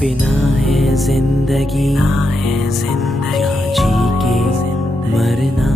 बिना है ज़िंदगी। ना है ज़िंदगी। जी के मरना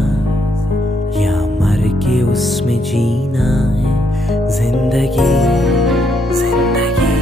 या मर के उसमें जीना है? ज़िंदगी ज़िंदगी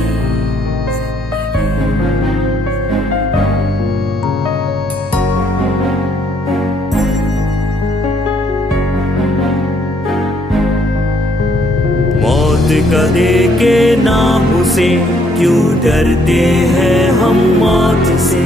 मौत कदे के नाम से क्यों डरते हैं हम मौत से?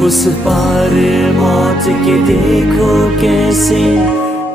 उस पार मौत के देखो कैसे?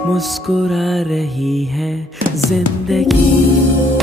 मुस्कुरा रही है ज़िंदगी।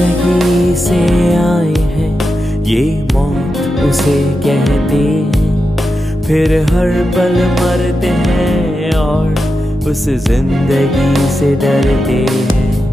ज़िंदगी से आए हैं। ये मौत उसे कहते हैं। फिर हर पल मरते हैं और उस ज़िंदगी से डरते हैं।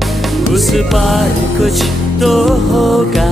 उस पार कुछ तो होगा,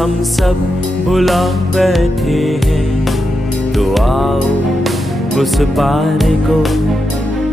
हम सब बुला बैठे हैं। तो आओ उस पार को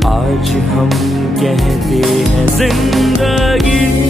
आज हम कहते हैं। ज़िंदगी ज़िंदगी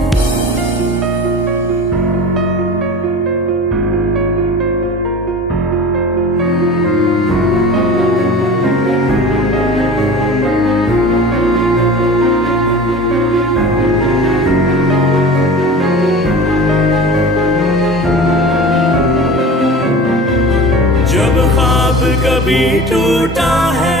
ख्वाब कभी टूटा है?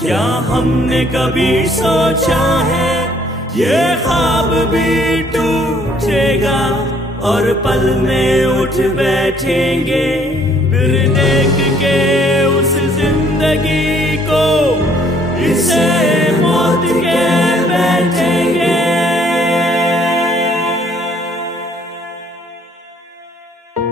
क्या हमने कभी सोचा है? ये ख्वाब भी टूटेगा और पल में उठ बैठेंगे। फिर देख के उस ज़िंदगी को इसे मौत के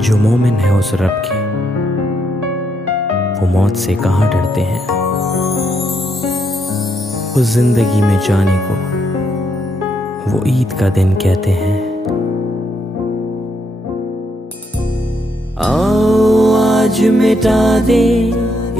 जो मोमिन है उस रब के। वो मौत से कहाँ डरते हैं? उस ज़िंदगी में जाने को वो ईद का दिन कहते हैं। आज मिटा दे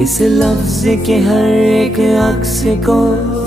इस लफ्ज के हर एक अक्स को।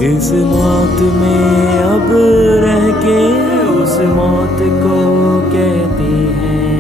इस मौत में अब रह के उस मौत को कहते हैं।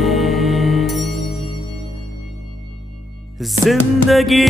ज़िंदगी।